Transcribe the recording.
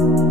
you.